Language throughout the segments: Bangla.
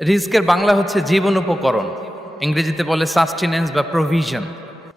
রিস্কের বাংলা হচ্ছে জীবন উপকরণ। ইংরেজিতে বলে সাস্টেনেন্স বা প্রভিশন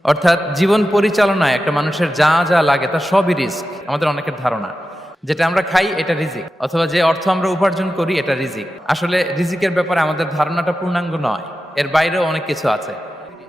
অর্থাৎ জীবন পরিচালনায় একটা মানুষের যা যা লাগে তা সবই রিস্ক। আমাদের অনেকের ধারণা। যেটা আমরা খাই, এটা রিজিক। অথবা যে অর্থ আমরা উপার্জন করি, এটা রিজিক। আসলে রিজিকের ব্যাপারে আমাদের ধারণাটা পূর্ণাঙ্গ নয়। এর বাইরেও অনেক কিছু আছে।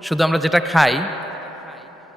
শুধু আমরা যেটা খাই,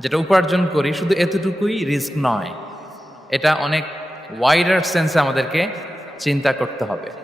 যেটা উপার্জন করি, শুধু এতটুকুই রিস্ক নয়। এটা অনেক ওয়াইডার সেন্সে আমাদেরকে চিন্তা করতে হবে।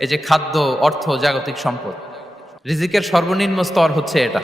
এই যে খাদ্য, অর্থ, জাগতিক সম্পদ। রিজিকের সর্বনিম্ন স্তর হচ্ছে এটা।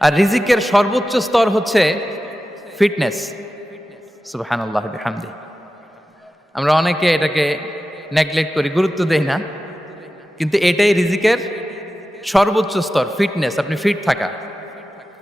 আর রিজিকের সর্বোচ্চ স্তর হচ্ছে ফিটনেস। সুবহানাল্লাহ বিহামদি। আমরা অনেকে এটাকে নেগলেক্ট করি, গুরুত্ব দেই না। কিন্তু এটাই রিজিকের সর্বোচ্চ স্তর, ফিটনেস। আপনি ফিট থাকা।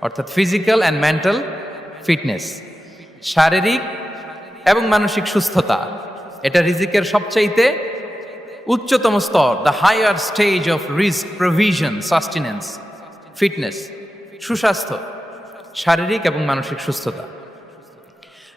অর্থাৎ ফিজিক্যাল অ্যান্ড মেন্টাল ফিটনেস। শারীরিক এবং মানসিক সুস্থতা। এটা রিজিকের সবচাইতে উচ্চতম স্তর the higher stage of risk provision sustenance fitness সুস্বাস্থ্য, শারীরিক এবং মানসিক সুস্থতা।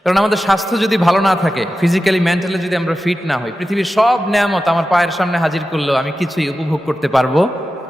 কারণ আমাদের স্বাস্থ্য যদি ভালো না থাকে ফিজিক্যালি মেন্টালি যদি আমরা ফিট না হই, পৃথিবীর সব নেয়ামত আমার পায়ের সামনে হাজির করলেও আমি কিছুই উপভোগ করতে পারব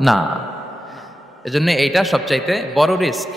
না। এজন্য এইটা সবচাইতে বড় রিস্ক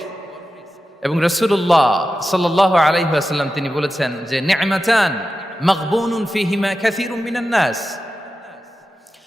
এবং রসুল্লাহ সাল্লাহ আলাইহাসাল্লাম তিনি বলেছেন যে নেমাচান মকবুনুন ফিহিমা খ্যাসিরুম মিনান নাস।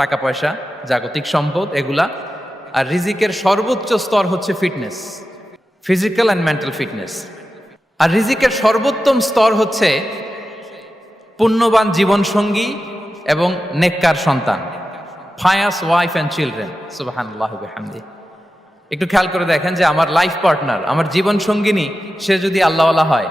টাকা পয়সা জাগতিক সম্পদ এগুলা। আর রিজিকের সর্বোচ্চ স্তর হচ্ছে fitness, physical and mental fitness. আর রিজিকের সর্বোত্তম স্তর হচ্ছে পুণ্যবান জীবন সঙ্গী এবং নেককার সন্তান ফায়াস ওয়াইফ অ্যান্ড চিলড্রেন হামদি একটু খেয়াল করে দেখেন যে আমার লাইফ পার্টনার আমার জীবন সঙ্গিনী সে যদি আল্লাহওয়ালা হয়,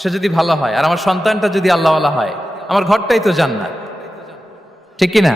সে যদি ভালো হয়, আর আমার সন্তানটা যদি আল্লাহওয়ালা হয়, আমার ঘরটাই তো জান্নাত। ঠিক কিনা?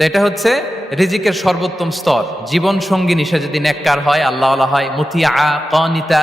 তো এটা হচ্ছে রিজিকের সর্বোত্তম স্তর। জীবন সঙ্গিনী, সে যদি নেককার হয়, আল্লাহওয়ালা হয় মুতিয়া কনিতা,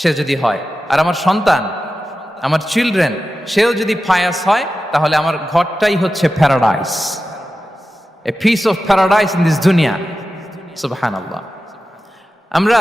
সে যদি হয়। আর আমার সন্তান, আমার চিলড্রেন, সেও যদি ফায়াস হয়, তাহলে আমার ঘরটাই হচ্ছে paradise. A piece of paradise in this দুনিয়া সুবহান আল্লাহ আমরা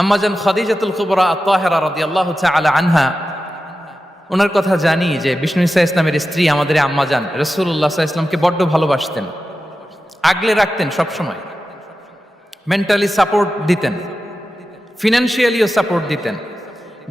আম্মাজান খাদিজাতুল কুবরা আত্মাহেরা রাদিয়াল্লাহু তাআলা আনহা ওনার কথা জানি যে বিষ্ণু ইসা ইসলামের স্ত্রী আমাদের আম্মাজান রসুল্লাহ ইসলামকে বড্ড ভালোবাসতেন, আগলে রাখতেন সবসময় মেন্টালি সাপোর্ট দিতেন ফিনান্সিয়ালিও সাপোর্ট দিতেন।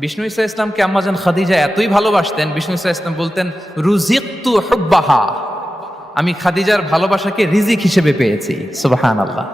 বিষ্ণু ইসা ইসলামকে আম্মাজান খাদিজা এতই ভালোবাসতেন, বিষ্ণু ইসা ইসলাম বলতেন রুজিকতু হুব্বাহা। আমি খাদিজার ভালোবাসাকে রিজিক হিসেবে পেয়েছি সুবাহান আল্লাহ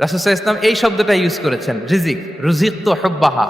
রাসুসা ইসলাম এই শব্দটা ইউজ করেছেন, রিজিক রুজিক তো হব্বাহা।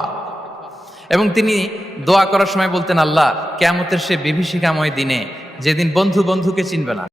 এবং তিনি দোয়া করার সময় বলতেন, আল্লাহ কেমতের সে বিভীষিকাময় দিনে যেদিন বন্ধু বন্ধুকে চিনবে না।